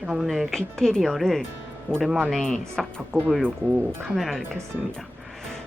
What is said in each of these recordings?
제가 오늘 귀테리어를 오랜만에 싹 바꿔보려고 카메라를 켰습니다.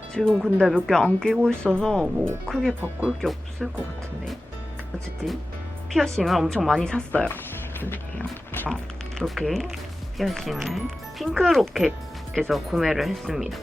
지금 근데 몇 개 안 끼고 있어서 뭐 크게 바꿀 게 없을 것 같은데. 어쨌든 피어싱을 엄청 많이 샀어요. 볼게요. 어, 이렇게 피어싱을 핑크로켓에서 구매를 했습니다.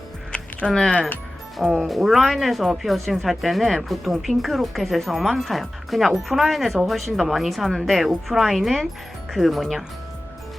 저는 어, 온라인에서 피어싱 살 때는 보통 핑크로켓에서만 사요. 그냥 오프라인에서 훨씬 더 많이 사는데 오프라인은 그 뭐냐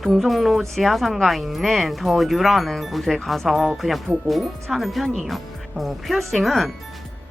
동성로 지하상가에 있는 더 뉴라는 곳에 가서 그냥 보고 사는 편이에요. 어, 피어싱은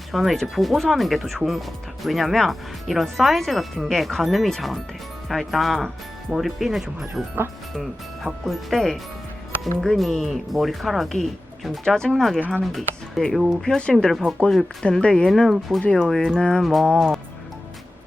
저는 이제 보고 사는 게 더 좋은 것 같아요. 왜냐면 이런 사이즈 같은 게 가늠이 잘 안 돼. 자 일단 머리핀을 좀 가져올까? 음, 바꿀 때 은근히 머리카락이 좀 짜증나게 하는 게 있어. 네, 요 피어싱들을 바꿔줄 텐데 얘는 보세요. 얘는 막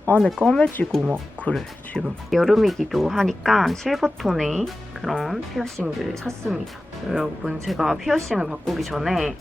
안에 까매지고 막 그래 지금. 여름이기도 하니까 실버톤의 그런 피어싱들 샀습니다. 여러분 제가 피어싱을 바꾸기 전에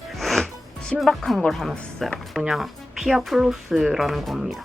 신박한 걸 하나 샀어요. 뭐냐 피아 플로스라는 겁니다.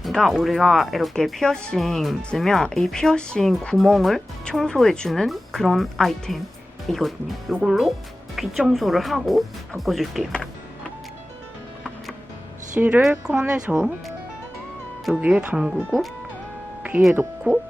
그러니까 우리가 이렇게 피어싱 쓰면 이 피어싱 구멍을 청소해주는 그런 아이템이거든요. 이걸로 귀 청소를 하고 바꿔줄게요. 실을 꺼내서 여기에 담그고 귀에 넣고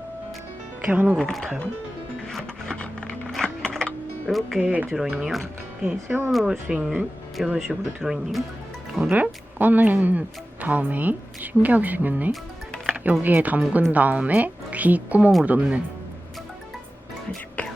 이렇게 하는 것 같아요. 이렇게 들어있네요. 이렇게 세워놓을 수 있는 이런 식으로 들어있네요. 이거를 꺼낸 다음에 신기하게 생겼네. 여기에 담근 다음에 귀 구멍으로 넣는 해줄게요.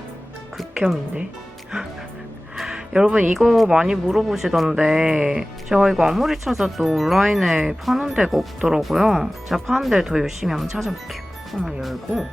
극혐인데. 여러분 이거 많이 물어보시던데 제가 이거 아무리 찾아도 온라인에 파는 데가 없더라고요. 제가 파는 데를 더 열심히 한번 찾아볼게요. 하나 열고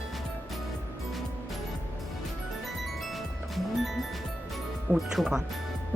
5초간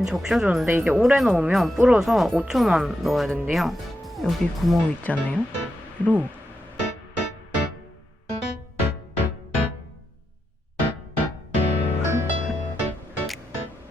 적셔줬는데 이게 오래 넣으면 불어서 5초만 넣어야 된대요. 여기 구멍 있잖아요. 로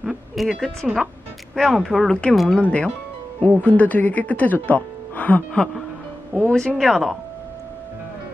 응? 이게 끝인가? 그냥 별 느낌 없는데요? 오 근데 되게 깨끗해졌다. 오 신기하다.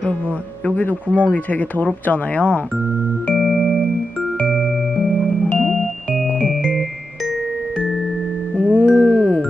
여러분 여기도 구멍이 되게 더럽잖아요. 오.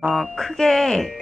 아, 크게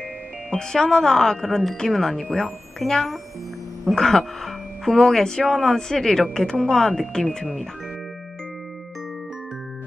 막 시원하다 그런 느낌은 아니고요. 그냥 뭔가 구멍에 시원한 실이 이렇게 통과한 느낌이 듭니다.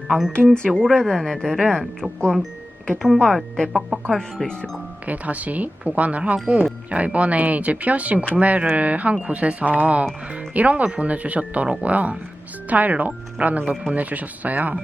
안 낀 지 오래된 애들은 조금 이렇게 통과할 때 빡빡할 수도 있을 것 같아요. 다시 보관을 하고 제가 이번에 이제 피어싱 구매를 한 곳에서 이런 걸 보내주셨더라고요. 스타일러라는 걸 보내주셨어요.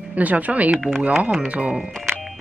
근데 제가 처음에 이게 뭐야 하면서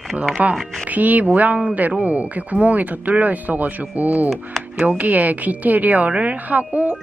그러다가 귀 모양대로 이렇게 구멍이 더 뚫려 있어가지고 여기에 귀 테리어를 하고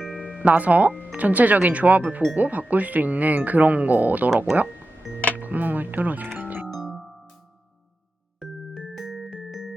나서 전체적인 조합을 보고 바꿀 수 있는 그런 거더라고요. 구멍을 뚫어줘야 돼.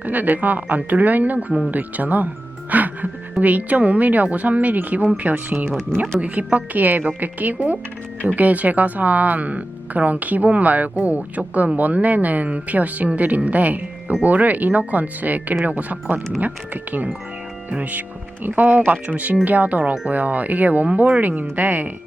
근데 내가 안 뚫려 있는 구멍도 있잖아. 이게 2.5mm하고 3mm 기본 피어싱이거든요. 여기 귓바퀴에 몇 개 끼고 이게 제가 산 그런 기본 말고 조금 멋내는 피어싱들인데 이거를 이너컨츠에 끼려고 샀거든요. 이렇게 끼는 거예요. 이런 식으로. 이거가 좀 신기하더라고요. 이게 원볼링인데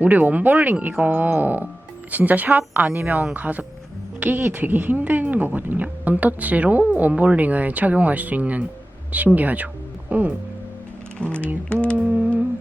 우리 원볼링 이거 진짜 샵 아니면 가서 끼기 되게 힘든 거거든요. 원터치로 원볼링을 착용할 수 있는 신기하죠. 오. 그리고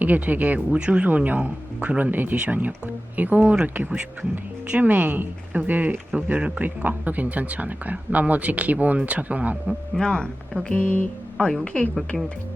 이게 되게 우주소녀 그런 에디션이었거든요. 이거를 끼고 싶은데 쯤에 여기, 여기를 끌까? 또 괜찮지 않을까요? 나머지 기본 착용하고 그냥 여기 아 여기 이걸 끼면 되겠다.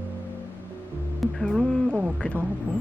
별로인 것 같기도 하고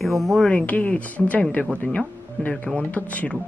이 원볼링 끼기 진짜 힘들거든요? 근데 이렇게 원터치로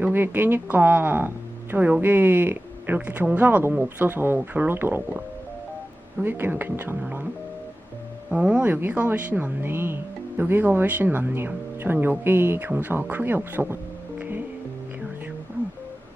여기 끼니까 저 여기 이렇게 경사가 너무 없어서 별로더라고요. 여기 끼면 괜찮을라나? 어, 여기가 훨씬 낫네. 여기가 훨씬 낫네요. 전 여기 경사가 크게 없어가지고. 이렇게 끼워주고.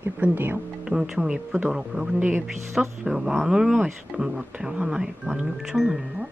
예쁜데요? 엄청 예쁘더라고요. 근데 이게 비쌌어요. 만 얼마 있었던 것 같아요. 하나에. 만 육천 원인가?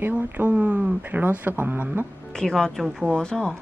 이거 좀 밸런스가 안 맞나? 귀가 좀 부어서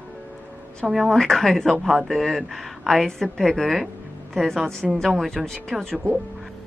성형외과에서 받은 아이스팩을 대서 진정을 좀 시켜주고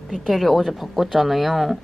디테일이 어제 바꿨잖아요.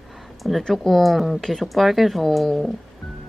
근데 조금 계속 빨개서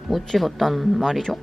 못 찍었단 말이죠.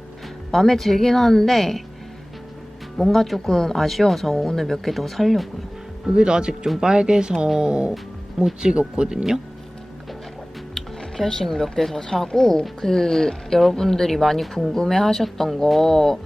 마음에 들긴 하는데 뭔가 조금 아쉬워서 오늘 몇 개 더 살려고요. 여기도 아직 좀 빨개서 못 찍었거든요. 피어싱 몇 개 더 사고 그 여러분들이 많이 궁금해 하셨던 거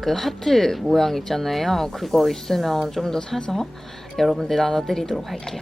그 하트 모양 있잖아요. 그거 있으면 좀 더 사서 여러분들 나눠드리도록 할게요.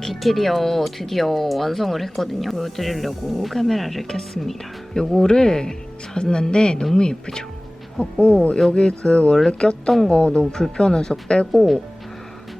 기티리어 드디어 완성을 했거든요. 보여드리려고 카메라를 켰습니다. 요거를 샀는데 너무 예쁘죠? 하고 여기 그 원래 꼈던 거 너무 불편해서 빼고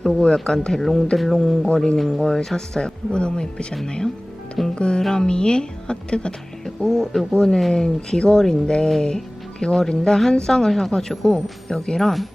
요거 약간 델롱델롱 거리는 걸 샀어요. 이거 너무 예쁘지 않나요? 동그라미에 하트가 달리고 요거는 귀걸이인데 귀걸이인데 한 쌍을 사가지고 여기랑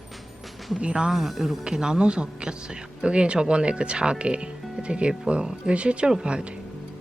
여기랑 이렇게 나눠서 꼈어요. 여기는 저번에 그 자개 되게 예뻐요. 이거 실제로 봐야 돼.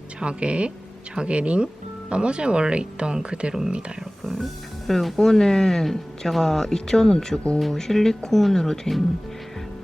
자개, 자개 링. 나머지는 원래 있던 그대로입니다, 여러분. 그리고 이거는 제가 2,000원 주고 실리콘으로 된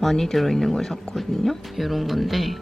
많이 들어있는 걸 샀거든요. 이런 건데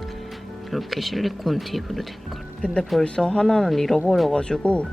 이렇게 실리콘 팁으로 된 거. 근데 벌써 하나는 잃어버려가지고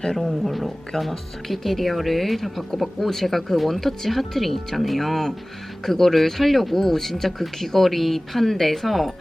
새로운 걸로 껴놨어요. 기테리어를 다 바꿔봤고 제가 그 원터치 하트링 있잖아요. 그거를 살려고 진짜 그 귀걸이 판 데서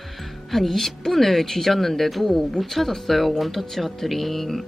한 20분을 뒤졌는데도 못 찾았어요. 원터치 하트링.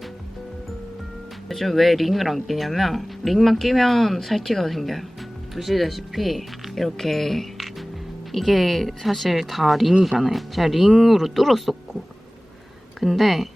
요즘 왜 링을 안 끼냐면 링만 끼면 살티가 생겨요. 보시다시피 이렇게 이게 사실 다 링이잖아요. 제가 링으로 뚫었었고 근데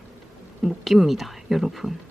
못 낍니다, 여러분.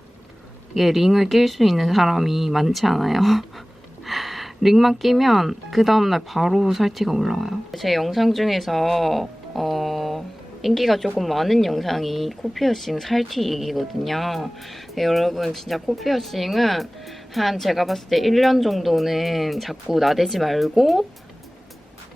이게 링을 낄 수 있는 사람이 많지 않아요. 링만 끼면 그 다음날 바로 살티가 올라와요. 제 영상 중에서 어, 인기가 조금 많은 영상이 코피어싱 살티 얘기거든요. 네, 여러분 진짜 코피어싱은 한 제가 봤을 때 1년 정도는 자꾸 나대지 말고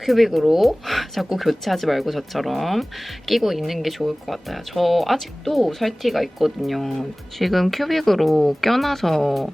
큐빅으로 자꾸 교체하지 말고 저처럼 끼고 있는 게 좋을 것 같아요. 저 아직도 살티가 있거든요. 지금 큐빅으로 껴놔서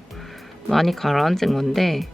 많이 가라앉은 건데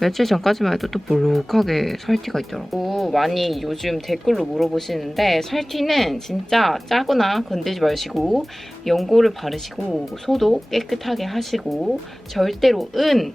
며칠 전까지만 해도 또 볼록하게 살티가 있더라고. 많이 요즘 댓글로 물어보시는데 살티는 진짜 짜거나 건들지 마시고 연고를 바르시고 소독 깨끗하게 하시고 절대로 은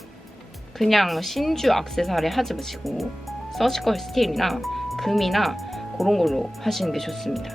그냥 신주 악세사리 하지 마시고 서지컬 스틸이나 금이나 그런 걸로 하시는 게 좋습니다.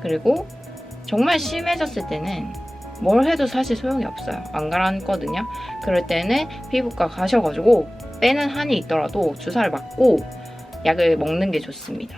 그리고 정말 심해졌을 때는 뭘 해도 사실 소용이 없어요. 안 가라앉거든요. 그럴 때는 피부과 가셔가지고 빼는 한이 있더라도 주사를 맞고 약을 먹는 게 좋습니다.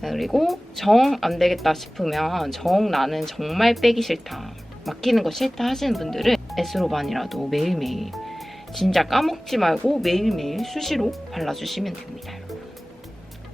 그리고 정 안 되겠다 싶으면 정 나는 정말 빼기 싫다. 맡기는 거 싫다 하시는 분들은 에스로반이라도 매일매일 진짜 까먹지 말고 매일매일 수시로 발라주시면 됩니다.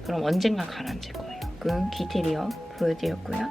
그럼 언젠가 가라앉을 거예요. 그 기테리어 보여드렸고요.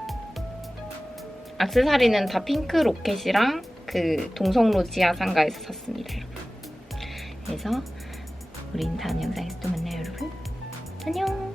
악세사리는 다 핑크 로켓이랑 그 동성 로 지하 상가에서 샀습니다, 여러분. 그래서 우린 다음 영상에서 또 만나요, 여러분. 안녕!